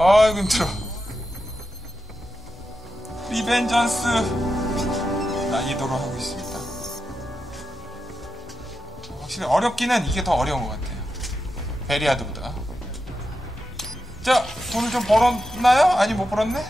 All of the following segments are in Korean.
아이고 힘들어 Revengeance. 난이도로 하고 있습니다. 확실히 어렵기는 이게 더 어려운 것 같아요. very hard보다. 자 돈을 좀 벌었나요? 아니 못 벌었네?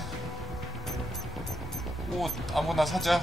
옷 하나 사자.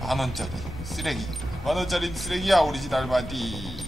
만원짜리 쓰레기. 만원짜리 쓰레기야 original body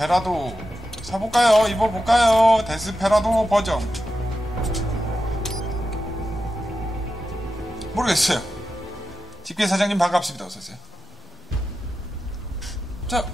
데스페라도 사볼까요? 입어볼까요? 데스페라도 버전 모르겠어요 집게 사장님 반갑습니다 어서오세요 자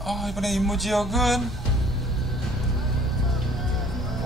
아, 이번에 임무 지역은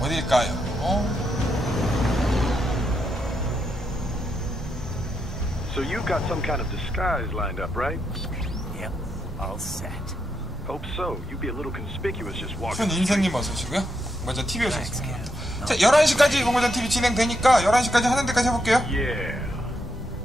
어딜까요? 어? So you've got some kind of disguise lined up, right? Yep, all set. Hope so. You'd be a little conspicuous just walking. 큰 the 인생님 어서 오시고요. 먼저 TV 오셨습니다. 자, 11시까지 공모전 TV 진행되니까 11시까지 하는 데까지 해볼게요. street. Yeah.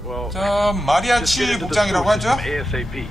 Well, 자, just get 마리아치 into the 복장이라고 sewer 하죠. system ASAP.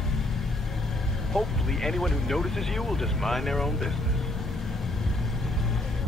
Hopefully, anyone who notices you will just mind their own business.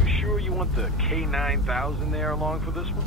You sure you want the K9000 there along for this one?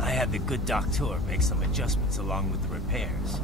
I had the good doctor make some adjustments along with the repairs.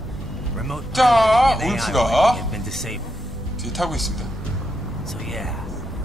Remote 자, piloting and AI 울프가 뒤에 타고 있습니다. So yeah,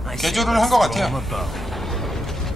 I say 개조를 let's 한것 throw 같아요. him a bone.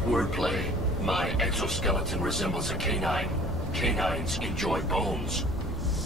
Wordplay. My exoskeleton resembles a canine. Canines enjoy bones.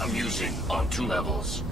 Amusing on two levels.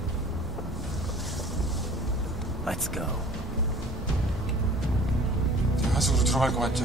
Let's go. 자, 하수구로 들어갈 것 같죠.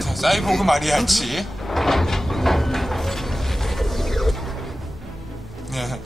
자, 사이보그 마리아치. 네.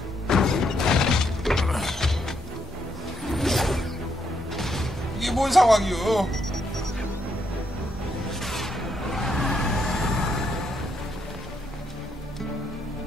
이게 뭔 상황이요?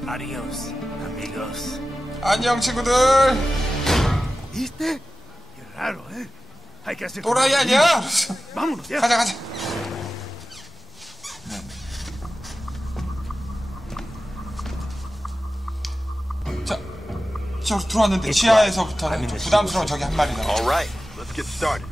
Adios, amigos. 안녕 친구들. ¿eh? 또라이 아니야? 가자 가자. 자, 지하로 들어왔는데 지하에서부터는 좀 부담스러운 적이 한 마리 나와. All right, let's get started.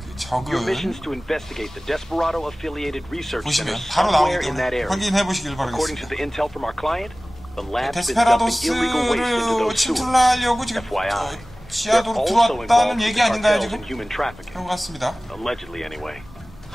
Your mission 적은 is to investigate the Desperado-affiliated research center 보시면 바로 somewhere 나오기 in that 때문에 area. 확인해 보시길 According to 바라겠습니다. the intel from our client, the lab's been dumping illegal waste into 데스페라도스를 those sewers. 침투하려고 지금 FYI. 저 They're 지하도로 also 들어왔다는 involved 얘기 in 아닌가요 cartels 지금? and human trafficking. 그런 것 같습니다. Allegedly, anyway.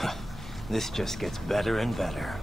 This just gets better and better.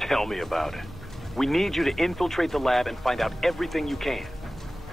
Tell me about it. We need you to infiltrate the lab and find out everything you can.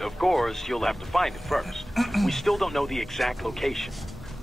Of course, you'll have to find it first. we still don't know the exact location.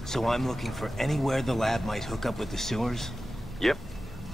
So I'm looking for anywhere the lab might hook up with the sewers? Yep.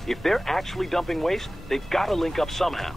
If they're actually dumping waste, they've got to link up somehow.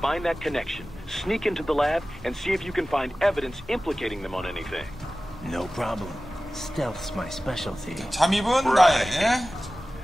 Find that connection, sneak into the lab, and see if you can find evidence implicating them on anything. No problem. Stealth's my specialty. 잠입은 나의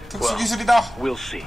특수 기술이다. We'll see.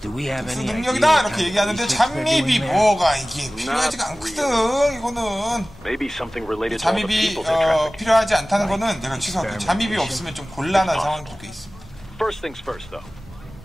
Do we have 특수 능력이다 이렇게 얘기하는데 잠입이? 뭐가 이게 필요하지가 않거든 이거는 Maybe something related to all the 잠입이 어. 필요하지 않다는 거는 내가 취소할게 잠입이 없으면 좀 곤란한 상황도 꽤 있습니다 First things first, though.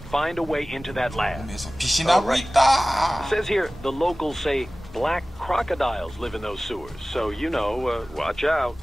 Find a way into that lab. 그래서 빛이 나고. 있다 It says here the locals say black crocodiles live in those sewers, so you know, uh, watch out.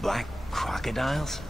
Black crocodiles?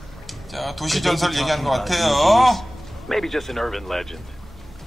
자 도시 전설 얘기하는 것 같아요 Maybe just an urban legend.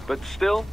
But still,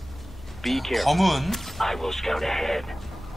be careful. 검은 I will scout ahead.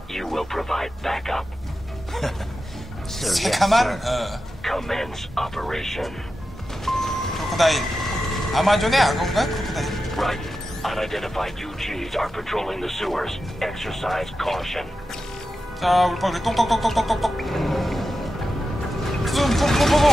You will provide backup. Sir, yes, 새카만 sir. 어, Commence operation. 크로코다일 아마존의 악어인가? 크로코다일 Right. Unidentified UGs are patrolling the sewers. Exercise caution. 자 울파 우리 똑똑똑똑똑똑똑 좀 뿜뿜뿜뿜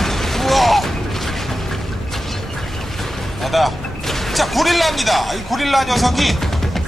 우와 나다 자 고릴라입니다 이 고릴라 녀석이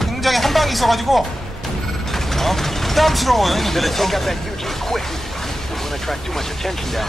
굉장히 한 방이 있어가지고 어, 부담스러워요 down there.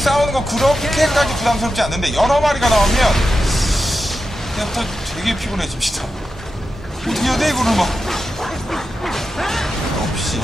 싸우는 거 그렇게까지 부담스럽지 않는데 여러 마리가 나오면 그때부터 되게 피곤해집시다. 어떻게 해야 돼 이거를 막 없이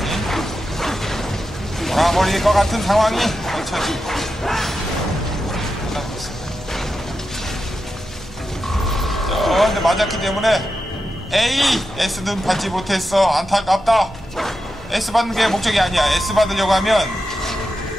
돌아버릴 것 같은 상황이 펼쳐지고 올라가고 있습니다. 자, 근데 맞았기 때문에 A, S는 받지 못했어. 안타깝다. S 받는 게 목적이 아니야. S 받으려고 하면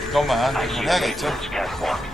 이것만 해야겠죠.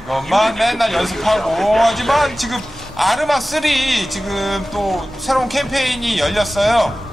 이것만 맨날 연습하고 하지만 지금 아르마 3 지금 또 새로운 캠페인이 열렸어요.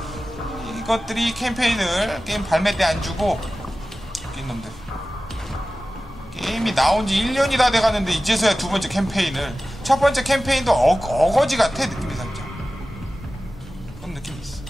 이것들이 캠페인을 게임 발매 때 안 주고 웃긴 놈들. 게임이 나온 지 1년이 다 돼가는데 이제서야 두 번째 캠페인을 첫 번째 캠페인도 어, 어거지 같아 느낌이 살짝 그런 느낌이 있어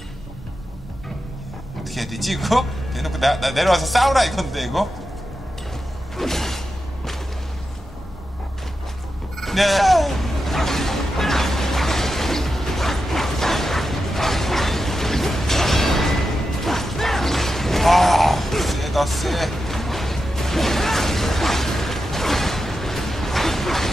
어떻게 해야 되지 이거? 대놓고 나, 나 내려와서 싸우라 이건데 이거 네 아, 세다 세.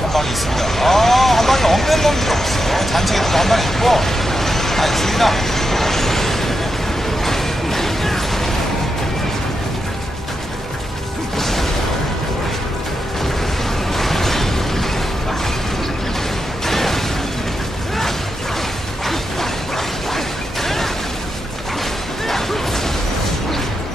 한 방이 있습니다. 아, 한 방이 없는 놈들이 없어. 잔치에도 한 방이 있고, 다 있습니다.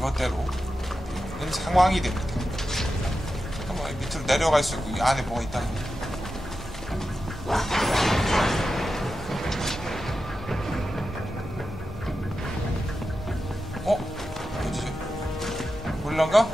그것대로 는 상황이 됩니다. 한번 밑으로 내려갈 수 있고 이 안에 뭐가 있다는 거. 어? 어디지? 몰란가?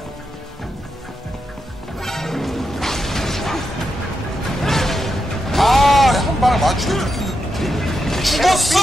아, 한 방을 맞추고 죽었어!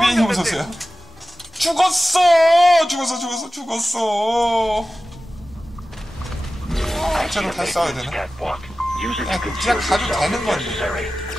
Than 오셨어요. 죽었어! 죽었어, 죽었어, 죽었어. 아, 저를 다시 싸워야 되나? 그냥, 가도 되는 건데.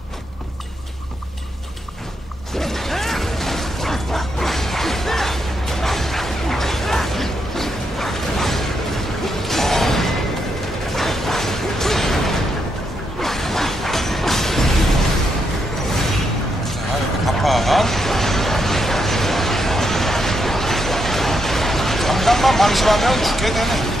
잠깐만 방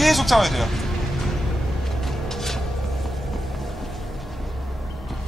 계속 싸워야 돼요.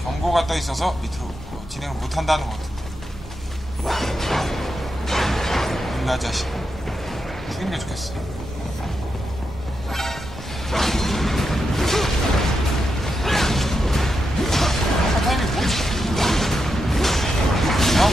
경고가 떠 있어서 밑으로 어, 진행을 못 한다는 것 같은데. 고릴라 자식 죽이는 게 좋겠어. 아, 타이밍 뭐지? 어?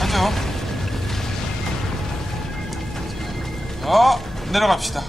하죠. 어, 내려갑시다.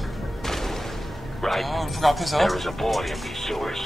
Right. 아, 울프가 앞에서. There is a boy in these sewers.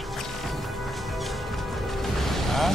자.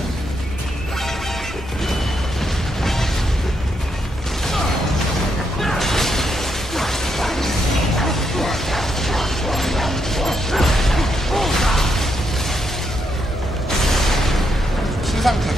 신상태.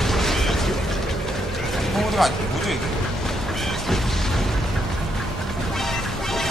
호모드가 아니고 뭐죠 이게?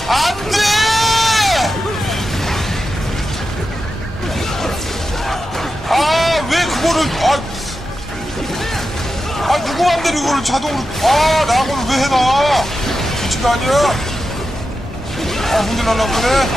안 돼! 아, 왜 그거를, 아. 누구 맘대로 이걸 자동으로 아 라고를 왜 해놔? 미친 거 아니야? 아 날라고 그래?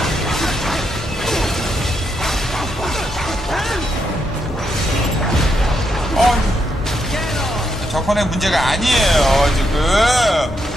아 저건의 문제가 아니에요 지금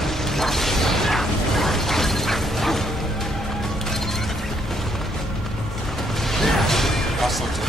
왔어 어째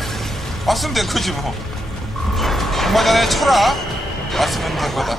왔으면 된 거지 뭐. 얼마 전에 철학 왔으면 된 거다.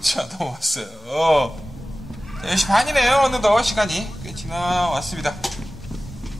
자 넘어왔어요. 10시 반이네요 어느덧 시간이 꽤 지나왔습니다.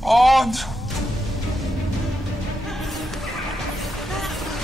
어 힘들어.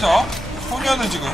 자 소녀는 지금.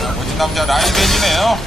자, 멋진 남자 라이벤이네요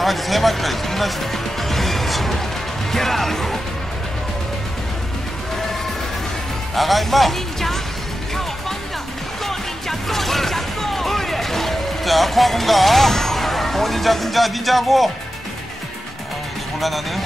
강아지 세 마리까지 생각하시네. 나가 임마. 자, 코아군가. 오 닌자 닌자 닌자고. 아, 이게 곤란하네요.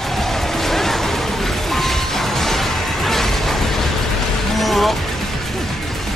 우와.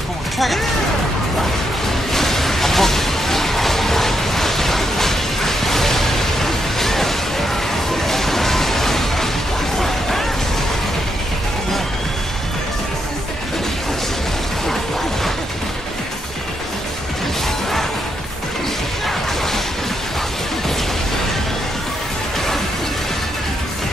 이거 뭐 어떻게 하겠다.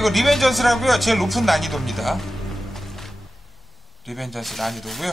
이거 Revengeance라고요. 제일 높은 난이도입니다. Revengeance 난이도고요.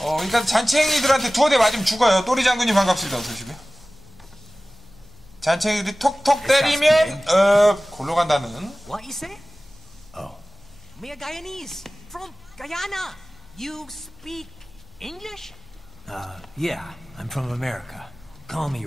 어, 그러니까 잔챙이들한테 두어 대 맞으면 죽어요. 또리 장군님 반갑습니다. 어서 오시고요. 잔챙이들이 톡톡 때리면 어, 골로 간다는 What you say? Oh, Me a Guyanese from Guyana. You speak English? uh, yeah, I'm from America. Call me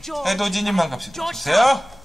George. 해도지님 반갑습니다. George. 주세요.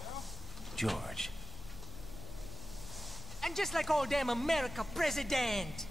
George. And just like all damn America president.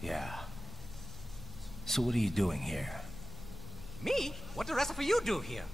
Yeah. So what are you doing here? Me? What the rest of you do here?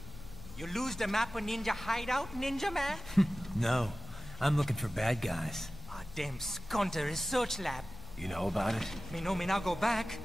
You lose the map of Ninja Hideout, Ninja Man? No, I'm looking for bad guys. Our damn Skunter research lab. You know about it? Me know me now go back.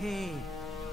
Hey,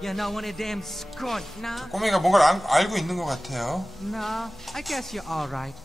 you're not one of them skunt, nah? 꼬맹이가 뭔가를 알, 알고 있는 것 같아요. Nah, I guess you're alright.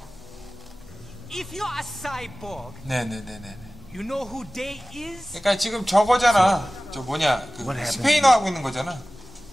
If you're a cyborg, 네네네네. you know who Day is? 그러니까 지금 저거잖아. 저 뭐냐 그? 스페인어 하고 있는 거잖아.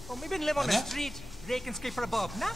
Or maybe live on the street, rake and scrape for a bob, nah?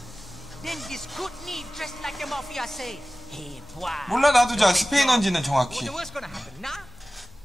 Then this good need dressed like the mafia say, Hey, boy. 몰라 나도 자 스페인어인지는 정확히. the worst gonna happen, nah?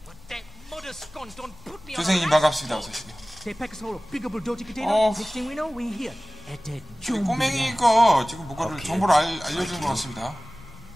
But that mother skunt don't put me on 조생님 반갑습니다. 어서 오시고 요. They pack us all a bigger bulldozer container. Oh. Next thing we know, we're here at that 이 jumbo. 꼬맹이가 지금 뭔가를 오케이. 정보를 알, 알려주는 것 같습니다.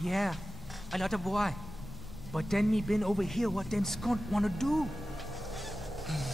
Yeah, another boy. But then me been over here what them skunt wanna do.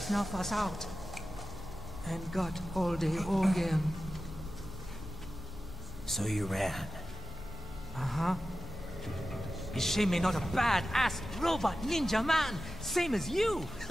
Snuff us out. And got all day again. So you ran. Uh-huh. Is she me not a bad-ass robot ninja man, same as you?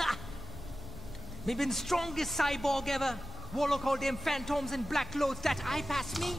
Ha! me been strongest cyborg ever. Warlock all them phantoms in black clothes that eye pass me.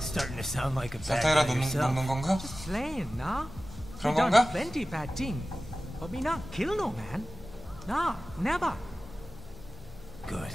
Starting to sound like a bad 사탕이라 guy 놓는, yourself. 놓는 건가? Playing, nah? 그런 me done 건가? plenty bad thing. But me not kill no man. Nah, never. Good.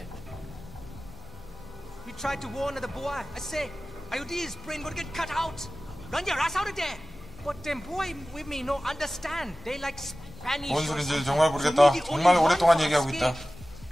We tried to warn the boy. I say, IOD's brain would get cut out. Run your ass out of there. But them boy with me no understand. They like Spanish. 뭔 or 소린지 something. 정말 So 모르겠다. me the 정말 only 오랫동안 one for 얘기하고 있다.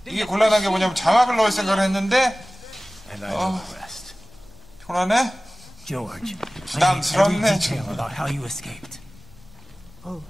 이게 곤란한 게 뭐냐면 자막을 넣을. 생각을 했는데 rest. 곤란해? George, 부담스럽네 detail about how you escaped. Oh,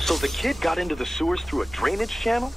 So the kid got into the sewers through a drainage channel?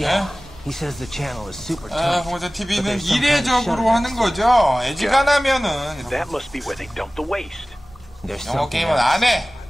예? He says the channel is super 아, tough. 공모전 but TV는 이례적으로 하는 거죠. 애지간하면은 That must be where they dumped the waste. There's.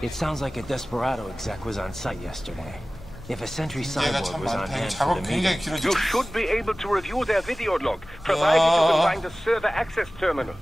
It sounds like a desperado exec was on site yesterday. If a sentry cyborg was on hand for the meeting, you should be able to review their video log, provided you can find the server access terminal.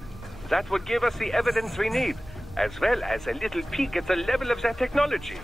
That would give us the evidence we need, as well as a little peek at the level of their technology.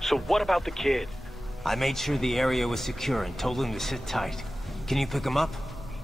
So what about the kid? I made sure the area was secure and told him to sit tight. Can you pick him up?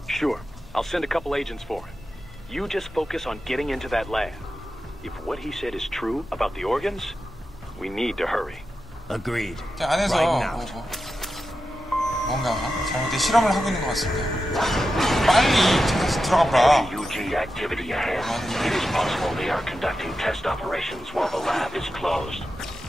Sure. I'll send a couple agents for him. You just focus on getting into that lab. If what he said is true about the organs, we need to hurry. Agreed. 자, 안에서 Riding 뭐, out. 뭐, 뭔가 잘못된 실험을 하고 있는 것 같습니다. 빨리 찾아서 들어가 보라. Heavy UG activity ahead. It is possible they are conducting test operations while the lab is closed.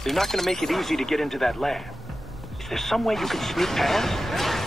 They're not going to make it easy to get into that lab. Is there some way you can sneak past?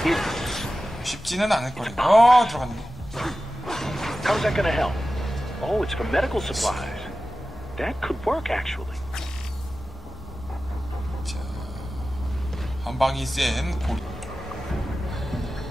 It's... 쉽지는 않을 거예요. 어, 들어갔네. How's that going to help? Oh, it's for medical supplies. That could work, actually. 한 방이 센 고리.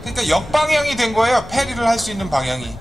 그러니까 역방향이 된 거예요. 패리를 할 수 있는 방향이.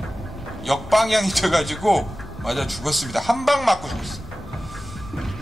역방향이 돼가지고 맞아 죽었습니다. 한 방 맞고 죽었어.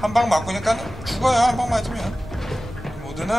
한 방 맞고니까 죽어요. 한 방 맞으면. 이 모드는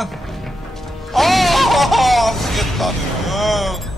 아 쓰겠다 는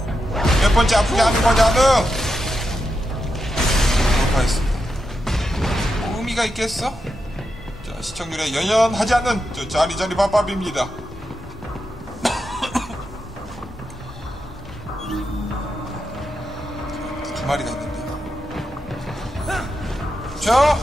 몇 번째 아프게 하는 거냐는 돌파했습니다. 뭐 의미가 있겠어? 자 시청률에 연연하지 않는 저 짜리짜리 밥밥입니다. 두 마리가 있는데요. 자,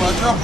맞아.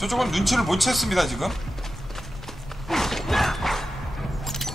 저쪽은 눈치를 못 챘습니다, 지금.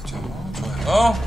자, 좋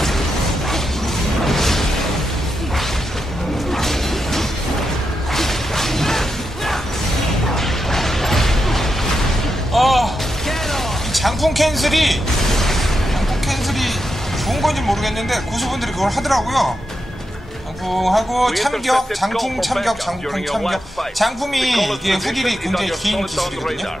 장풍 참격, 장풍 참격. 장풍이 이게 후딜이 굉장히 긴 기술이거든요.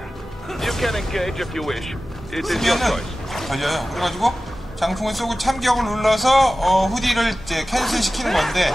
쓰면은. 걸려요. 그래가지고 장풍을 쏘고 참격을 눌러서 어, 후디를 이제 캔슬 시키는 건데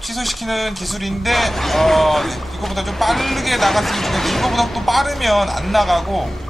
취소시키는 기술인데 어, 네, 이거보다 좀 빠르게 나갔으면 좋겠는데 이거보다 또 빠르면 안 나가고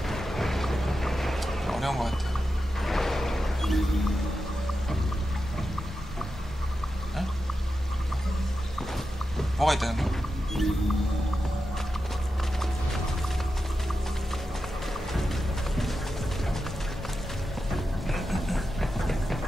뭐가 있다는 거?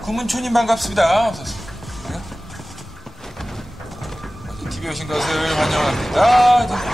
구문초님 반갑습니다. 어서 오세요. TV 오신 것을 환영합니다.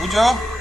보죠.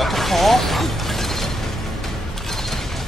있습니다. 토코.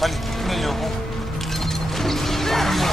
빨리 끝내려고.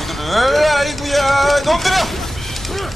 모두를 아이구야 놈들아!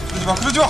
그러지 마, 그러지 마.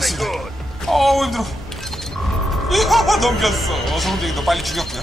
Good. 어우 힘들어. 이야 넘겼어. 소금쟁이도 빨리 죽였고요.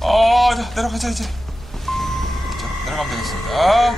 어, 자, 내려가자, 이제. 자, 내려가면 되겠습니다.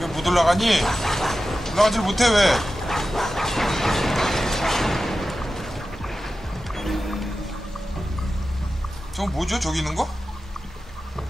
왜 못 올라가니? 올라가질 못해, 왜? 저거 뭐죠? 저기 있는 거?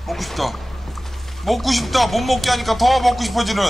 먹고 싶다. 먹고 싶다. 못 먹게 하니까 더 먹고 싶어지는.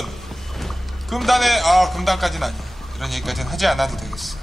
금단에, 아, 금단까지는 아니야. 이런 얘기까지는 하지 않아도 되겠어.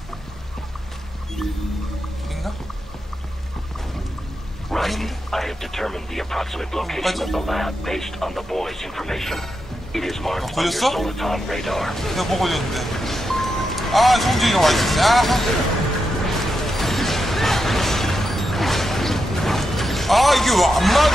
길인가? Right. I have determined the approximate location of the lab based on the boy's information. It is marked on your 걸렸어? Soliton radar. 내가 뭐 걸렸는데. 아, 송중이가 와 있었어. 아, 아 이게 왜 안 맞아?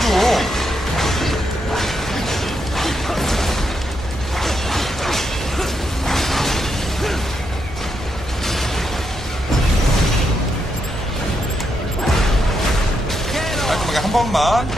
깔끔하게 한 번만.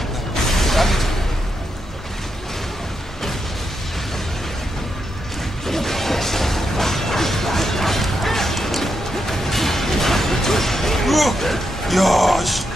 으, 야, 씨.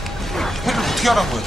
해를 어떻게 거야?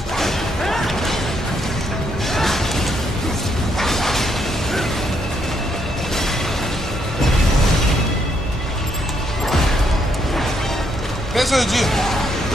뺏어야지.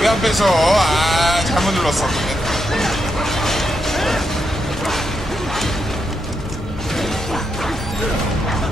왜 안 뺏어? 아, 잘못 눌렀어.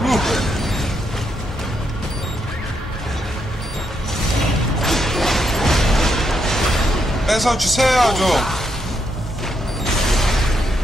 우. 뺏어 주세요 좀.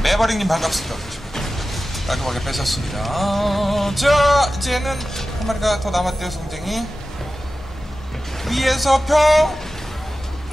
매버릭님 반갑습니다. 깔끔하게 뺏었습니다. 어, 자 이제는 한 마리가 더 남았대요 송쟁이. 위에서 평.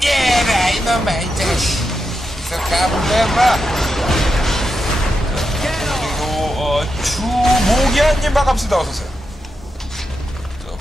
예라 이놈아 이 자식. 서 까불래봐. 그리고 어, 주모기한님 반갑습니다. 어서 오세요.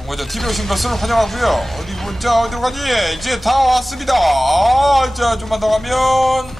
자, 먼저 TV 오신 것을 환영하고요. 어디 보자 어디로 가니? 이제 다 왔습니다. 아, 자 좀만 더 가면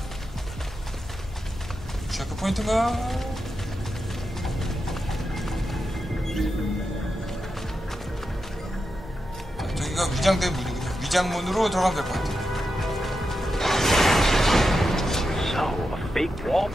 체크 포인트가 자, 저기가 위장된 문이군요. 위장문으로 들어가면 될 것 같아요.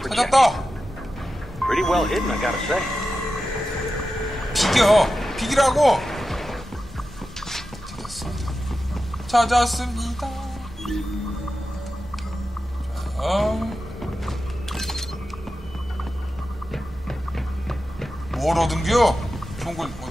찾았다. Pretty well hidden, I gotta say. 비겨. 비기라고. 찾았습니다. 자. 뭘 얻은겨? 걸, 뭐,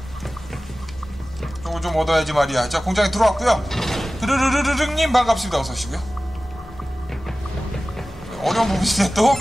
좋은 걸좀 얻어야지 말이야. 자, 공장에 들어왔고요 드르르르르릉님 반갑습니다. 어서 오시고요. 어려운 부분인데 또?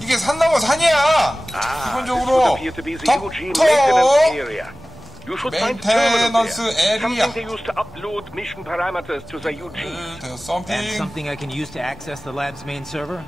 이게 산 넘어 산이야! 기본적으로, the Eugene 덕터! maintenance area. You should find the terminal Maintenance there. area. Something they use to upload mission parameters to the Eugene. 음, there's And something. something I can use to access the lab's main server?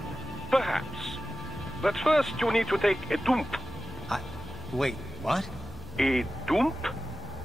Perhaps. But first you need to take a dump. I... Wait, what? A dump?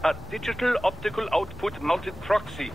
A digital optical output mounted proxy.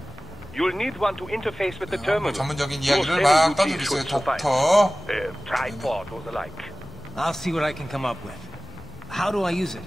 You'll need one to interface with the 뭐 terminal. 전문적인 Most 이야기를 any 막 Eugene 떠들고 있어요. should survive. 독터. A tripod or the like. I'll see what I can come up with. How do I use it?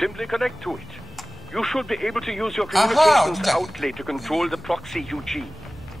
Simply connect to it. You should be able to use your communications 알- outlet to control the proxy Eugene.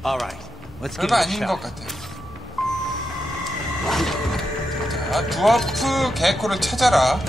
All right, let's give it a 아닌 것 shot. 같아요. 자, 두어프 개코를 찾아라.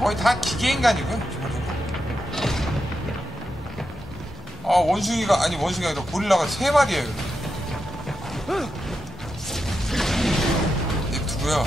거의 다 기계인간이고요. 아 원숭이가 아니 원숭이가 아니라 고릴라가 세 마리예요. 얘 두고요.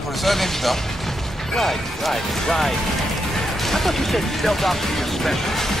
이걸 써야 됩니다. Right, right, right. I thought you said stealth ops were your special.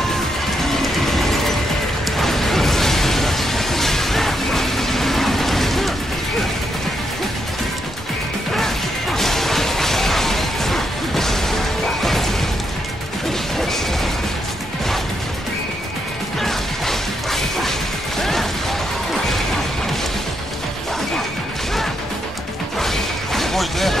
죽어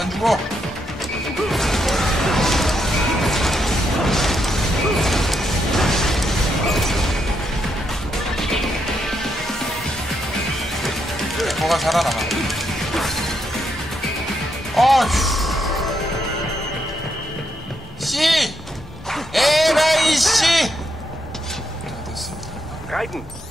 and rock.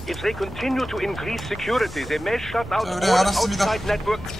if they continue to increase security, they may shut out all outside networks.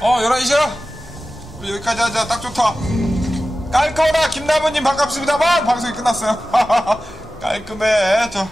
어, 11시야? 여기까지 하자. 딱 좋다. 깔끔하다. 김나무님 반갑습니다만 방송이 끝났어요. 깔끔해. 저.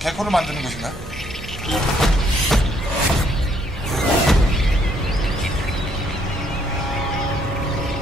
개코를 만드는 것인가?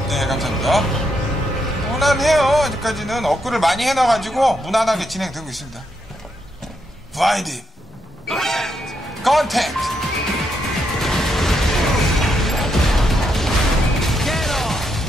네, 감사합니다. 무난해요. 아직까지는 업글을 많이 해놔가지고 무난하게 진행되고 있습니다. 바이드. 컨택트.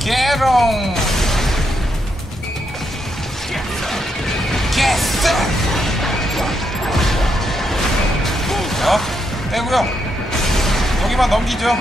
게롱. 게스. 자, 빼고요. 여기만 넘기죠.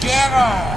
게롱.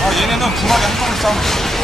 아, 얘네는 두 마리 한꺼번에 싸우고.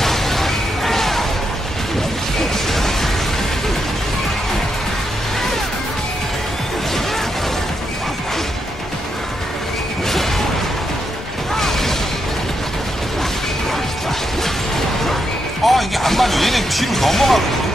이게 안 맞아. 얘는 뒤로 넘어가거든.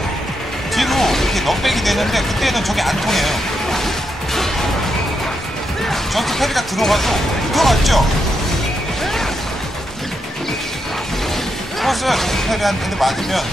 뒤로 이렇게 넉백이 되는데 그때는 저게 안 통해요. 전투 페리가 들어가도 들어갔죠? 죽었어요. 전투 페리한테 맞으면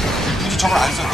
굳이 저걸 안 써도.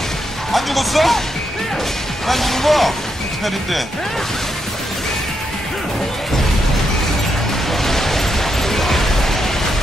안 죽었어? 안 죽어 전투 페리인데.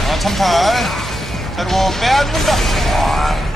아 참탈 그리고 빼앗는다.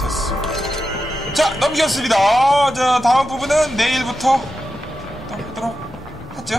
됐습니다. 자, 넘겼습니다. 자, 다음 부분은 내일부터 또 하도록 하죠.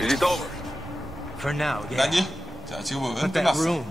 Is it over? For now, yeah. 난지? 자, 지금은 끝났어. room,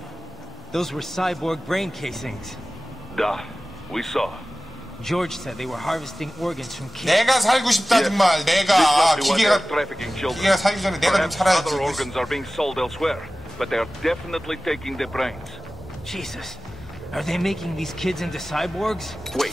those were cyborg brain casings. Da, we saw. George said they were harvesting organs from kids. 내가 살고 싶다 정말. This 내가 기계가. 기계가 살기 전에 내가 좀 살아야지. other organs are being sold elsewhere, but they are definitely taking the brains. Jesus. Are they making these kids into cyborgs? Wait,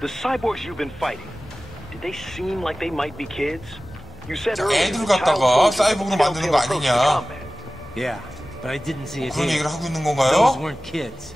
the cyborgs you've been fighting, did they seem like they might be kids? You said 자, earlier 애들 the 갖다가 child soldiers 사이보그로 have a 만드는 거 telltale approach to 아니냐. combat. Yeah, but I didn't see it 그런 here. 얘기를 하고 있는 Those 건가요? weren't kids.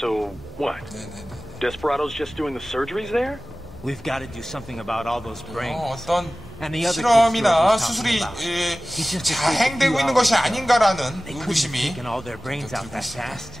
So, what? 네네네. Desperados just doing the surgeries there? We've got to do something about all those brains. 어, 어떤 And the other kids 실험이나 George was 수술이 talking about. 예, He just 자행되고 있는 것이 아닌가라는 They couldn't have 의구심이 taken all their brains out that fast.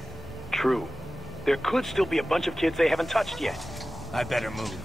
True. There could still be a bunch of kids they haven't touched yet. I better move.